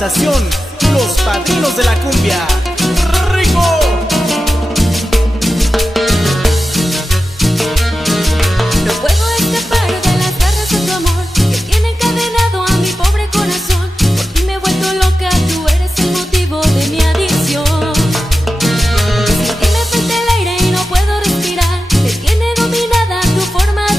Los Padrinos de la Cumbia.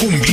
Boom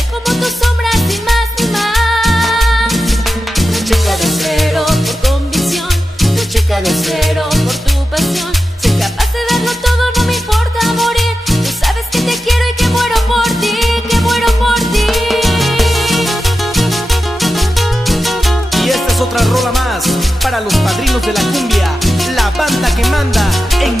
los padrinos de la cumbia, la banda que manda en